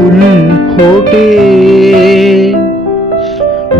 ফোটে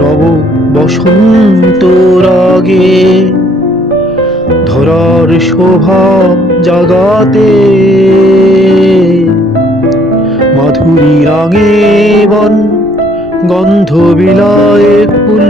নব বসন্ত রাগে ধরার শোভা জাগাতে। মাধুরী রাঙে বন, গন্ধ বিলায়ে ফুল,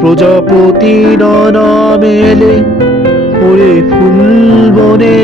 প্রজাপতি নানা মেলে ওরে ফুল বনে।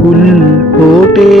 ফুল ফোটে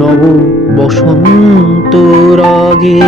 নব বসন্ত রাগে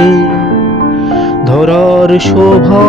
ধরার শোভা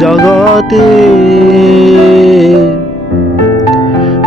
জাগাতে।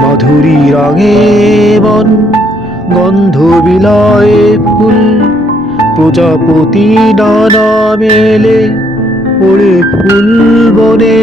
মাধুরী রাগে বন গন্ধ বিলায়ে ফুল প্রজাপতি নানা মেলে ওরে ফুল বনে।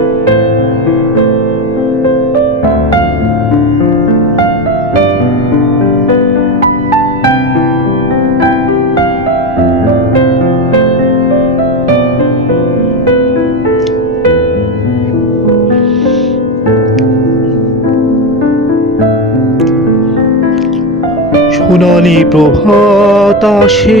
সোনালি প্রভাত আসে,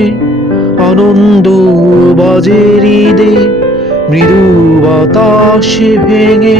আনন্দ বাজে হৃদে মৃদু বাতাসে ভেঙে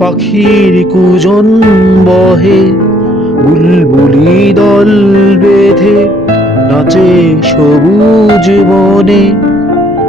পাখির কুজন বহে, বুলবুলি দল বেঁধে নাচে সবুজ বনে,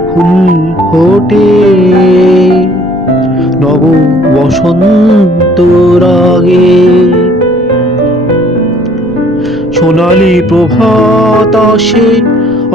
ফুল ফোটে। নব বসন্ত রাগে সোনালি প্রভাত আসে,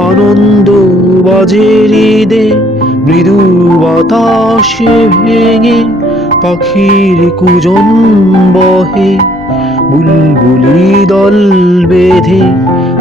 আনন্দ বাজে হৃদে মৃদু বাতাসে ভেঙে পাখির কুজন বহে, বুলবুলি দল বেঁধে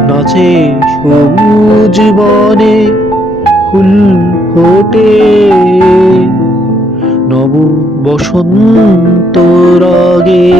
নাচে সবুজ বনে, ফুল ফোটে নব বসন্ত রাগে।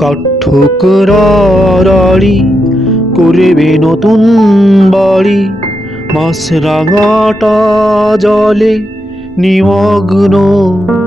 কাঠঠোকরারি করবে নতুন বাড়ি। মাছ রাঙাটা জলে নিমগ্ন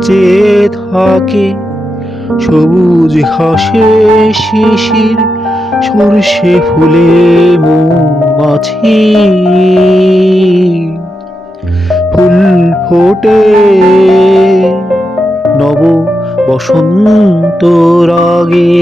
চেয়ে থাকে। সবুজ ঘাসে শিশির, সর্ষে ফুলে মৌমাছি। ফুল ফোটে নব বসন্ত রাগে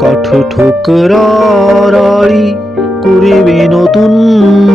কাঠ ঠোকরারি করিবে নতুন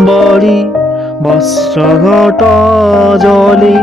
বাড়ি। মাছরাঙাটা জলে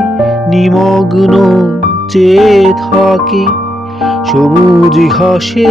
নিমগ্ন চেয়ে থাকে। সবুজ ঘাসে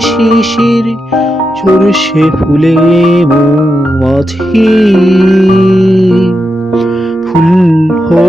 শিশির সরষে ফুলে মৌমাছি।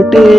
ফোটে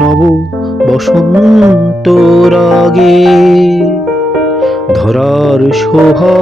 নব বসন্ত রাগে ধরার শোভা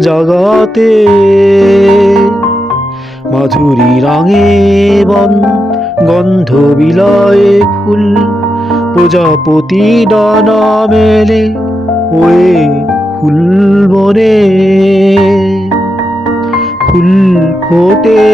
জাগাতে। মাধুরী রাঙে বন গন্ধ বিলায়ে ফুল, প্রজাপতি ডানা মেলে ওয়ে ফুল বনে। ফুল ফোটে।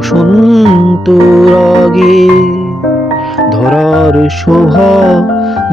বসন্ত রাগে ধরার শোভা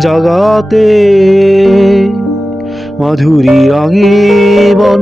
জাগাতে মাধুরী রাঙে বন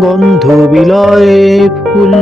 গন্ধ বিলায়ে ফুল,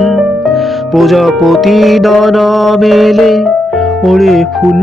প্রজাপতি দানা মেলে ওরে ফুল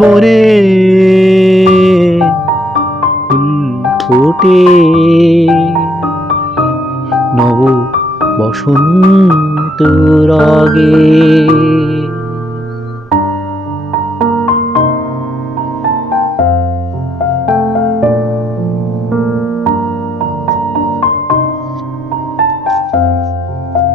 বনে। ফুল ফোটে নব বসন্ত রাগে